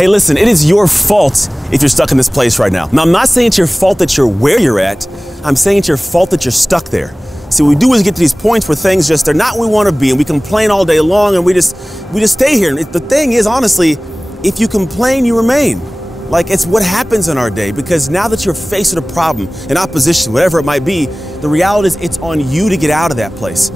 Hey, listen, it is your fault if you're stuck in this place right now. Now, I'm not saying it's your fault that you're where you're at. I'm saying it's your fault that you're stuck there. See, what we do is get to these points where things just they're not where we want to be, and we complain all day long, and we just we just stay here. And the thing is, honestly, if you complain, you remain. Like it's what happens in our day because now that you're faced with a problem, an opposition, whatever it might be, the reality is it's on you to get out of that place.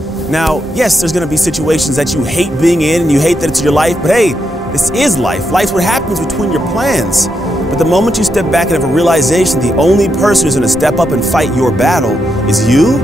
Now, yes, there's going to be situations that you hate being in and you hate that it's your life, but hey, this is life. Life's what happens between your plans. But the moment you step back and have a realization the only person who's going to step up and fight your battle is you,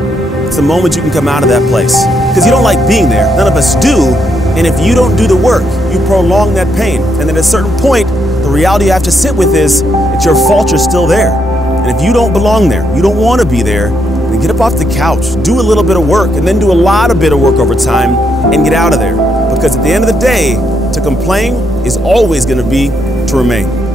it's the moment you can come out of that place. Because you don't like being there. None of us do. And if you don't do the work, you prolong that pain. And then at a certain point, the reality you have to sit with is it's your fault you're still there. And if you don't belong there, you don't want to be there, then get up off the couch, do a little bit of work, and then do a lot of bit of work over time and get out of there. Because at the end of the day, to complain is always going to be to remain.